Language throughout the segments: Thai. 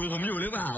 ดูผมอยู่หรือเปล่า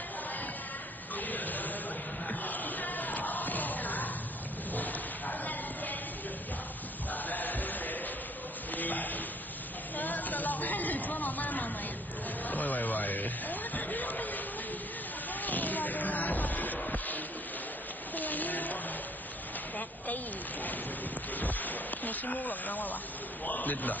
มีขี้มูกหลงน้องวะวะๆนิดหน่อย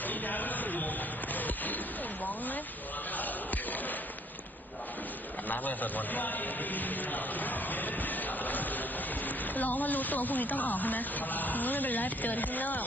โอ้บ้องเลยน้ำเมื่อสดวันร้องมันรู้ตัวพรุ่งนี้ต้องออกใช่ไหมมันไม่เป็นไรเจอข้างนอก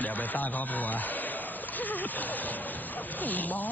เดี๋ยวไปสร้างครอบครัวโอ้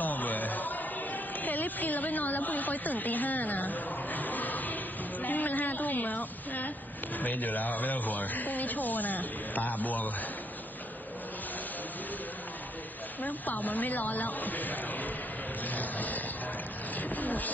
บ้องกินไม่ลงเลยเครีบกินแล้วไปนอนแล้วพรุ่งนี้ค่อยตื่นตีห้านะนี่มันห้าทุ่มแล้วนะเมนอยู่แล้วไม่ต้องห่วงพรุ่งนี้โชว์นะตาบวมไม่ต้องเป่ามันไม่ร้อนแล้ว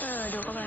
เออดูเข้าไป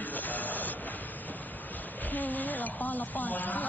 นี่นี่เราป้อนเราป้อน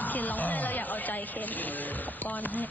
เคนร้องไห้เราอยากเอาใจเคนป้อนให้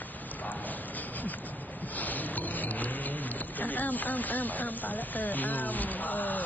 อะอ้ามอ้ามอ้ามอ้ามไปแล้วเอออ้ามเออ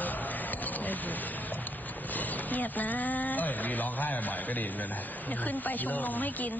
เงียบนะเอ้ยมีร้องไห้บ่อยๆก็ดีเหมือนกันนะเดี๋ยวขึ้นไปชงนมให้กิน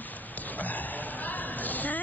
นะ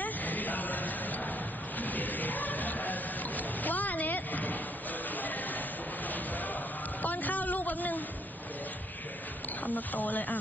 ว่าเน็ตป้อนข้าวลูกแป๊บนึงคำโตๆเลยอะ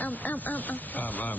อ้ำอ้ำอ้ำอ้ำอ้ามอ้าม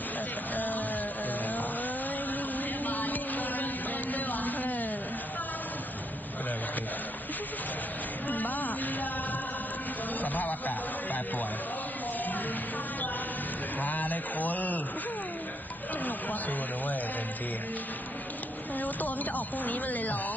เออเออเออ บ้า สภาพอากาศแปรปรวนพาได้คนสนุกว่ะสู้นะเว้ยเต็มที่มันรู้ตัวมันจะออกพรุ่งนี้มันเลยร้อง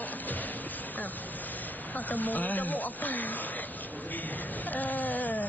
อะออกจมูกจมูกออกปากเออ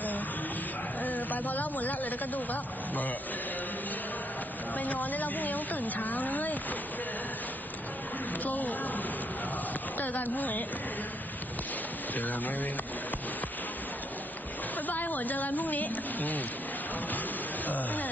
เออ ไปพอเล่าหมดแล้วเหลยแต่กระดูกแล้ว เบอร์ไปนอนได้แล้วพรุ่งนี้ต้องตื่นเช้านะเฮ้ยสู้เจ อกันพรุ่งนี้เจอกันไหมพี่บ๊ายบายโหนเจอกันพรุ่งนี้ อืมเออที่ไหน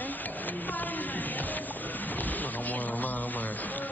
มาขโมยมาเข้ามา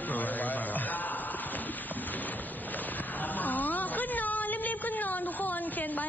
เออเข้ามาอ๋อ ขึ้นนอน รีบๆ ขึ้นนอนทุกคนเคนไป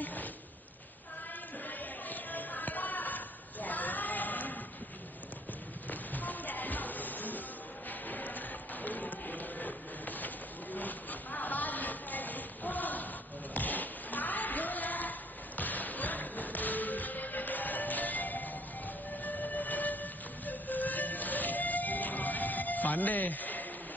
ฝันดี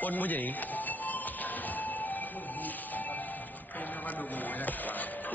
ปนผู้หญิง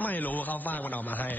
ไม่รู้ว่าเขาฟางมันออกมาให้